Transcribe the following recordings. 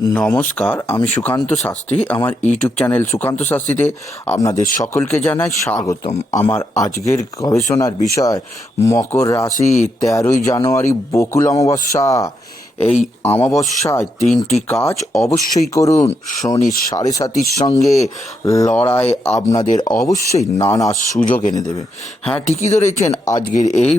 নমস্কার, আমি সুকান্ত শাস্ত্রী। আমার ইউটিউব চ্যানেল সুকান্ত শাস্ত্রীতে আপনাদের সকলকে জানাই স্বাগতম। আমার আজকের গবেষণার বিষয়, মকর রাশি তেরোই জানুয়ারি, বকুল অমাবস্যা। এই অমাবস্যায় তিনটি কাজ অবশ্যই করুন। শনির সাড়ে সাতির সঙ্গে লড়াই আপনাদের অবশ্যই নানা সুযোগ এনে দেবে। হ্যাঁ ঠিকই ধরেছেন। আজকের এই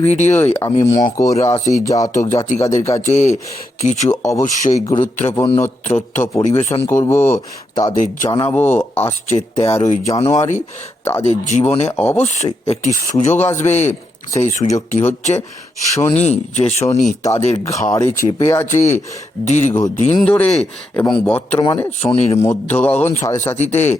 ভিডিওয় আমি মকর রাশি জাতক জাতিকাদের কাছে কিছু অবশ্যই গুরুত্বপূর্ণ তথ্য পরিবেশন করব। তাদের জানাব, আসছে তেরোই জানুয়ারি। তাদের জীবনে অবশ্যই একটি সুযোগ আসবে। সেই সুযোগটি হচ্ছে? শনি, যে শনি তাদের ঘাড়ে চেপে আছে দীর্ঘদিন ধরে এবং বর্তমানে শনির মধ্য গগন সাড়ে সাতিতে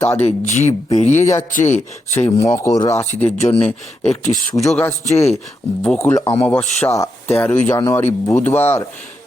তাদের জীব বেরিয়ে যাচ্ছে। সেই মকর রাশিদের জন্য একটি সুযোগ আসছে। বকুল অমাবস্যা, তেরোই জানুয়ারি বুধবার।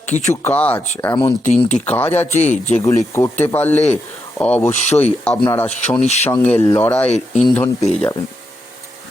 কিছু কাজ, এমন তিনটি কাজ আছে যেগুলি করতে পারলে অবশ্যই আপনারা শনির সঙ্গে লড়াইয়ের ইন্ধন পেয়ে যাবেন।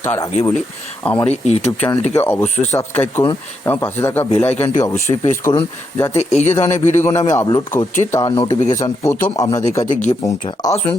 তার আগে বলি, আমার এই ইউটিউব চ্যানেলটিকে অবশ্যই সাবস্ক্রাইব করুন এবং পাশে থাকা বেল আইকনটি অবশ্যই প্রেস করুন, যাতে এই যে ধরনের ভিডিওগুলো আমি আপলোড করছি, তার নোটিফিকেশান প্রথম আপনাদের কাছে গিয়ে পৌঁছায়। আসুন,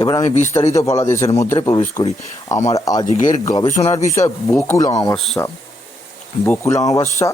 এবার আমি বিস্তারিত ফলাদেশের মধ্যে প্রবেশ করি। আমার আজকের গবেষণার বিষয় বকুল অমাবস্যা। বকুল অমাবস্যা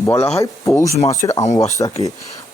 বলা হয় পৌষ মাসের অমাবস্যাকে।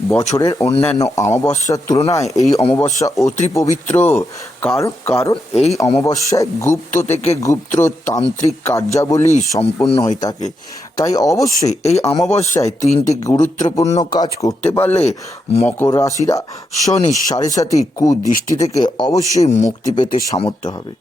বছরের অন্যান্য অমাবস্যার তুলনায় এই অমাবস্যা অতি পবিত্র। কারণ কারণ এই অমাবস্যায় গুপ্ত থেকে গুপ্ত তান্ত্রিক কার্যাবলী সম্পন্ন হয়ে থাকে। তাই অবশ্যই এই অমাবস্যায় তিনটি গুরুত্বপূর্ণ কাজ করতে পারলে মকর রাশিরা শনি সাড়ে সাতির কুদৃষ্টি থেকে অবশ্যই মুক্তি পেতে সামর্থ্য হবে।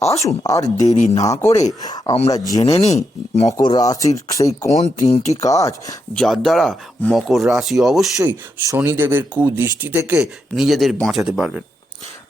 আসুন আর দেরি না করে আমরা জেনে নিই মকর রাশির সেই কোন তিনটি কাজ, যার দ্বারা মকর রাশি অবশ্যই শনিদেবের কুদৃষ্টি থেকে নিজেদের বাঁচাতে পারবেন।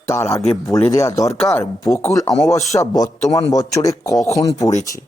তার আগে বলে দেওয়া দরকার, বকুল অমাবস্যা বর্তমান বছরে কখন পড়েছে?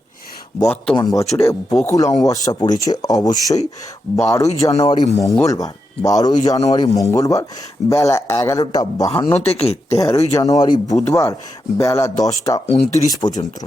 বর্তমান বছরে বকুল অমাবস্যা পড়েছে অবশ্যই বারোই জানুয়ারি মঙ্গলবার। বারোই জানুয়ারি মঙ্গলবার বেলা এগারোটা বাহান্ন থেকে তেরোই জানুয়ারি বুধবার বেলা দশটা উনত্রিশ পর্যন্ত।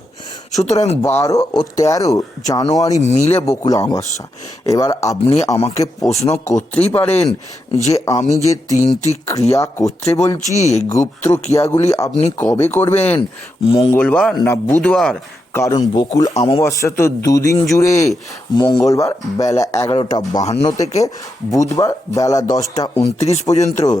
সুতরাং বারো ও তেরো জানুয়ারি মিলে বকুল অমাবস্যা। এবার আপনি আমাকে প্রশ্ন করতেই পারেন যে আমি যে তিনটি ক্রিয়া করতে বলছি গুপ্ত ক্রিয়াগুলি আপনি কবে করবেন? মঙ্গলবার না বুধবার? কারণ বকুল অমাবস্যা তো দুদিন জুড়ে। মঙ্গলবার বেলা এগারোটা বাহান্ন থেকে বুধবার বেলা দশটা উনত্রিশ পর্যন্ত।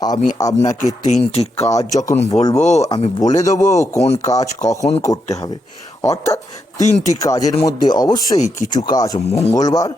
আমি আপনাকে তিনটি কাজ যখন বলব, আমি বলে দেবো কোন কাজ কখন করতে হবে। অর্থাৎ তিনটি কাজের মধ্যে অবশ্যই কিছু কাজ মঙ্গলবার,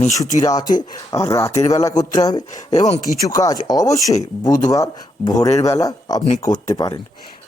নিশুতি রাতে আর রাতের বেলা করতে হবে এবং কিছু কাজ অবশ্যই বুধবার ভোরের বেলা আপনি করতে পারেন।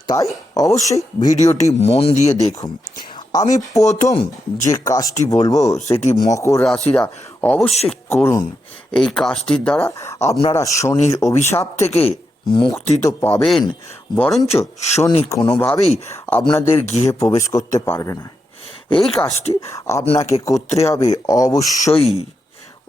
তাই অবশ্যই ভিডিওটি মন দিয়ে দেখুন। আমি প্রথম যে কাজটি বলব সেটি মকর রাশিরা অবশ্যই করুন। এই কাজটির দ্বারা আপনারা শনির অভিশাপ থেকে মুক্তি তো পাবেন, বরঞ্চ শনি কোনোভাবেই আপনাদের গৃহে প্রবেশ করতে পারবে না। এই কাজটি আপনাকে করতে হবে অবশ্যই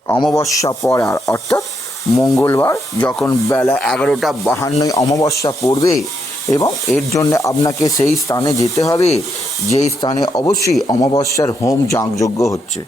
অমাবস্যা পড়ার অর্থাৎ মঙ্গলবার যখন বেলা এগারোটা বাহান্নয় অমাবস্যা পড়বে এবং এর জন্য আপনাকে সেই স্থানে যেতে হবে, যেই স্থানে অবশ্যই অমাবস্যার হোম যাগযজ্ঞ হচ্ছে।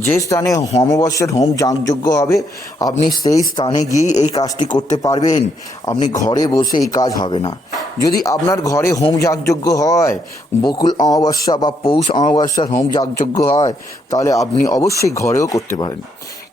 যে স্থানে অমাবস্যার হোম যাগযজ্ঞ হবে, আপনি সেই স্থানে গিয়েই এই কাজটি করতে পারবেন। আপনি ঘরে বসে এই কাজ হবে না। যদি আপনার ঘরে হোম যাগযজ্ঞ হয়, বকুল অমাবস্যা বা পৌষ অমাবস্যার হোম যাগযজ্ঞ হয়, তাহলে আপনি অবশ্যই ঘরেও করতে পারেন।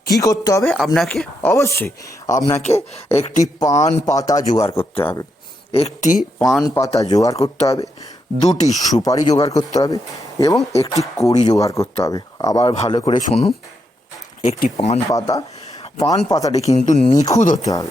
কি করতে হবে? আপনাকে অবশ্যই আপনাকে একটি পান পাতা জোগাড় করতে হবে। একটি পান পাতা জোগাড় করতে হবে। দুটি সুপারি জোগাড় করতে হবে এবং একটি কড়ি জোগাড় করতে হবে। আবার ভালো করে শুনুন। একটি পান পাতা। পান পাতাটি কিন্তু নিখুঁত হতে হবে।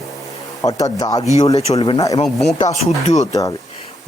অর্থাৎ দাগি হলে চলবে না এবং বোটা শুদ্ধ হতে হবে।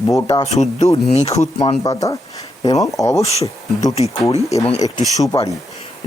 বোটা শুদ্ধ, নিখুঁত পান পাতা এবং অবশ্যই দুটি কড়ি এবং একটি সুপারি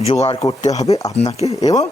জোগাড় করতে হবে আপনাকে এবং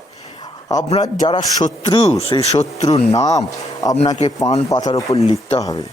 আপনার যারা শত্রু, সেই শত্রুর নাম আপনাকে পান পাতার ওপর লিখতে হবে।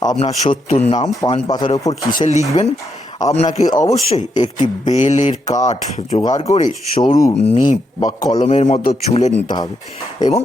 আপনার শত্রুর নাম পান পাতার ওপর কিসে লিখবেন? আপনাকে অবশ্যই একটি বেলের কাঠ জোগাড় করে সরু, নিপ বা কলমের মতো ছুলে নিতে হবে এবং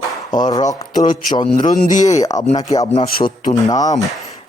রক্ত চন্দ্রন দিয়ে আপনাকে আপনার শত্রুর নাম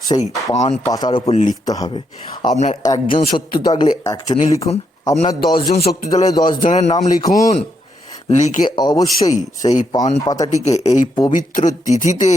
সেই পান পাতার ওপর লিখতে হবে। আপনার একজন শত্রু থাকলে একজনই লিখুন। আপনার দশজন শত্রু থাকলে দশজনের নাম লিখুন। লিখে অবশ্যই সেই পান পাতাটিকে এই পবিত্র তিথিতে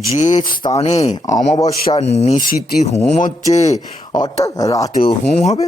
যে স্থানে অমাবস্যার নিশীতি হুম হচ্ছে, অর্থাৎ রাতেও হুম হবে,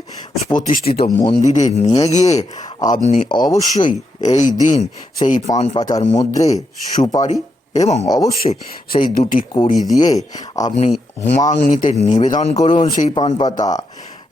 প্রতিষ্ঠিত মন্দিরে নিয়ে গিয়ে আপনি অবশ্যই এই দিন সেই পান পাতার মধ্যে সুপারি এবং অবশ্যই সেই দুটি কড়ি দিয়ে আপনি হুমাগ্নিতে নিবেদন করুন সেই পান পাতা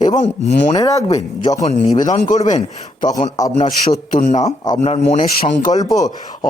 এবং মনে রাখবেন, যখন নিবেদন করবেন, তখন আপনার শত্রুর নাম, আপনার মনের সংকল্প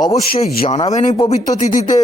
অবশ্যই জানাবেন এই পবিত্র তিথিতে।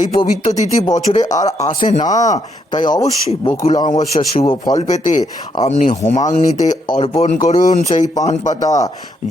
এই পবিত্র তিথি বছরে আর আসে না। তাই অবশ্যই বকুল অমাবস্যার শুভ ফল পেতে আপনি হোমাগ্নিতে অর্পণ করুন সেই পান পাতা।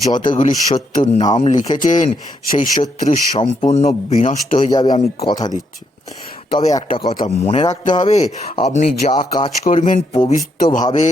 যতগুলি শত্রুর নাম লিখেছেন, সেই শত্রু সম্পূর্ণ বিনষ্ট হয়ে যাবে, আমি কথা দিচ্ছি। তবে একটা কথা মনে রাখতে হবে, আপনি যা কাজ করবেন পবিত্রভাবে,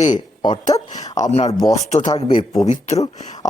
অর্থাৎ আপনার বস্ত্র থাকবে পবিত্র,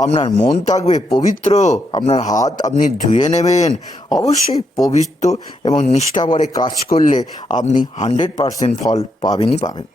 আপনার মন থাকবে পবিত্র, আপনার হাত আপনি ধুয়ে নেবেন, অবশ্যই পবিত্র এবং নিষ্ঠাভরে কাজ করলে আপনি হান্ড্রেড পারসেন্ট ফল পাবেনই পাবেন।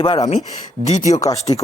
এবার আমি দ্বিতীয় কাজটি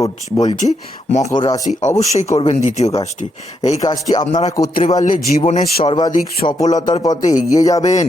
বলছি, মকর রাশি অবশ্যই করবেন দ্বিতীয় কাজটি। এই কাজটি আপনারা করতে পারলে জীবনের সর্বাধিক সফলতার পথে এগিয়ে যাবেন।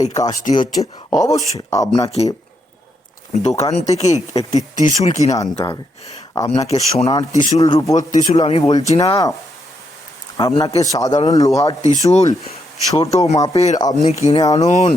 এই কাজটি হচ্ছে অবশ্যই আপনাকে দোকান থেকে একটি ত্রিশূল কিনে আনতে হবে। আপনাকে সোনার ত্রিশূল, রূপোর ত্রিশূল আমি বলছি না। আপনাকে সাধারণ লোহার ত্রিশুল, ছোট মাপের আপনি কিনে আনুন।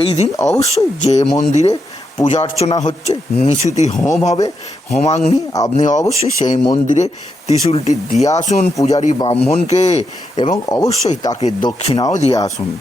এই দিন অবশ্যই যে মন্দিরে পূজা অর্চনা হচ্ছে, নিশুতি হোম হবে। হোমাগ্নি, আপনি অবশ্যই সেই মন্দিরে ত্রিশুলটি দিয়ে আসুন, পূজারী ব্রাহ্মণকে, এবং অবশ্যই তাকে দক্ষিণাও দিয়ে আসুন।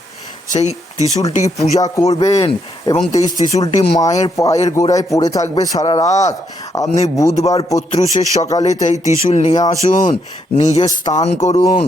সেই ত্রিশূলটি পূজা করবেন এবং সেই ত্রিশূলটি মায়ের পায়ের গোড়ায় পড়ে থাকবে সারা রাত। আপনি বুধবার পত্রুষের সকালে সেই ত্রিশূল নিয়ে আসুন, নিজে স্নান করুন।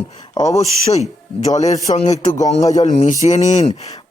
অবশ্যই জলের সঙ্গে একটু গঙ্গা জল মিশিয়ে নিন।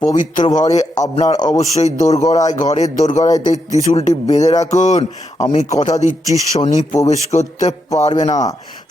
পবিত্র ভরে আপনার অবশ্যই দোরগড়ায়, ঘরের দোরগড়ায় সেই ত্রিশূলটি বেঁধে রাখুন। আমি কথা দিচ্ছি, শনি প্রবেশ করতে পারবে না।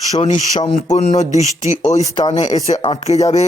শনি সম্পূর্ণ দৃষ্টি ওই স্থানে এসে আটকে যাবে।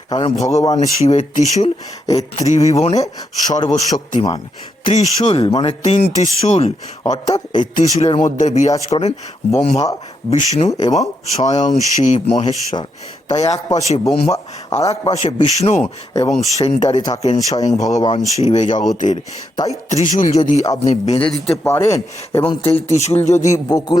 কারণ ভগবান শিবের ত্রিশূল এই ত্রিভুবনে সর্বশক্তিমান। ত্রিশূল মানে তিনটি শূল। অর্থাৎ এই ত্রিশূলের মধ্যে বিরাজ করেন ব্রহ্মা, বিষ্ণু এবং স্বয়ং শিব মহেশ্বর। তাই এক পাশে ব্রহ্মা, আর এক পাশে বিষ্ণু এবং সেন্টারে থাকেন স্বয়ং ভগবান শিবে জগতের। তাই ত্রিশূল যদি আপনি বেঁধে দিতে পারেন এবং সেই ত্রিশূল যদি বকুল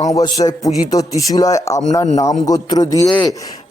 অমাবস্যায় পূজিত ত্রিশূলায় আপনার নাম গোত্র দিয়ে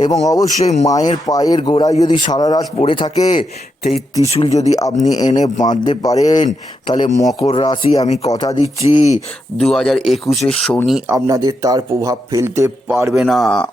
এবং অবশ্যই মায়ের পায়ের গোড়ায় যদি সারা রাত পড়ে থাকে, সেই ত্রিশূল যদি আপনি এনে বাঁধতে পারেন তাহলে মকর রাশি আমি কথা দিচ্ছি। দু হাজার একুশে শনি আপনাদের তার প্রভাব ফেলতে পারবে না।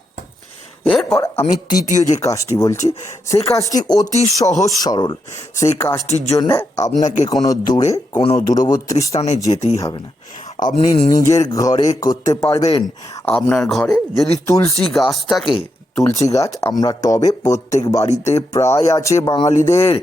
এরপর আমি তৃতীয় যে কাজটি বলছি সেই কাজটি অতি সহজ সরল। সেই কাজটির জন্যে আপনাকে কোনো দূরে, কোনো দূরবর্তী স্থানে যেতেই হবে না। আপনি নিজের ঘরে করতে পারবেন। আপনার ঘরে যদি তুলসী গাছ থাকে, তুলসী গাছ আমরা টবে প্রত্যেক বাড়িতে প্রায় আছে বাঙালিদের।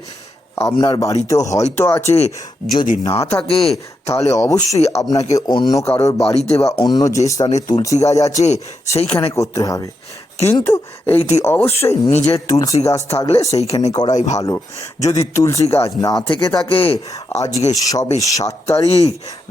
আপনার বাড়িতেও হয়তো আছে। যদি না থাকে, তাহলে অবশ্যই আপনাকে অন্য কারোর বাড়িতে বা অন্য যে স্থানে তুলসী গাছ আছে, সেইখানে করতে হবে। কিন্তু এইটি অবশ্যই নিজের তুলসী গাছ থাকলে সেইখানে করাই ভালো। যদি তুলসী গাছ না থেকে থাকে, আজকে সবে সাত তারিখ,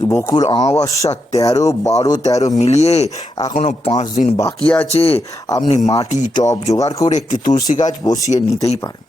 বকুল অমাবস্যা তেরো, বারো, তেরো মিলিয়ে এখনও পাঁচ দিন বাকি আছে। আপনি মাটি, টব, জোগাড় করে একটি তুলসী গাছ বসিয়ে নিতেই পারেন।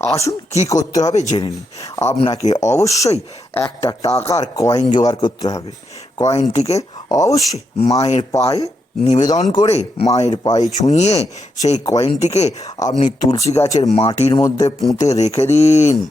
আসুন কি করতে হবে জেনে নিন আপনাকে অবশ্যই একটা টাকার কয়েন জোগাড় করতে হবে। কয়েনটিকে অবশ্যই মায়ের পায়ে নিবেদন করে, মায়ের পায়ে ছুঁয়ে সেই কয়েনটিকে আপনি তুলসী গাছের মাটির মধ্যে পুঁতে রেখে দিন।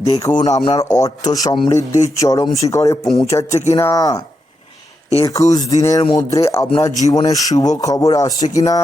দেখুন আপনার অর্থ সমৃদ্ধির চরম শিখরে পৌঁছাচ্ছে কি না একুশ দিনের মধ্যে আপনার জীবনের শুভ খবর আসছে কি না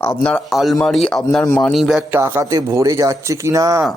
আপনার আলমারি, আপনার মানি ব্যাগ টাকাতে ভরে যাচ্ছে কি না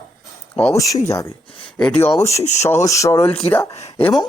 অবশ্যই যাবে। এটি অবশ্যই সহজ সরল ক্রীড়া এবং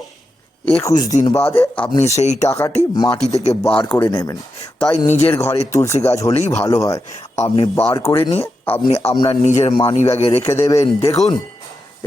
একুশ দিন বাদে আপনি সেই টাকাটি মাটি থেকে বার করে নেবেন। তাই নিজের ঘরে তুলসী গাছ হলেই ভালো হয়। আপনি বার করে নিয়ে আপনি আপনার নিজের মানি ব্যাগে রেখে দেবেন। দেখুন।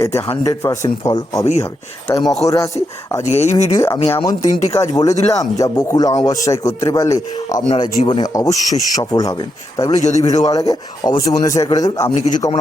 এতে হান্ড্রেড পারসেন্ট ফল হবেই হবে। তাই মকর রাশি আজ এই ভিডিও আমি এমন তিনটি কাজ বলে দিলাম যা বকুল অমাবস্যায় করতে পারলে আপনারা জীবনে অবশ্যই সফল হবেন। তাই বলে, যদি ভিডিও ভালো লাগে, অবশ্যই বন্ধু শেয়ার করে দেবেন। আপনি কিছু কমন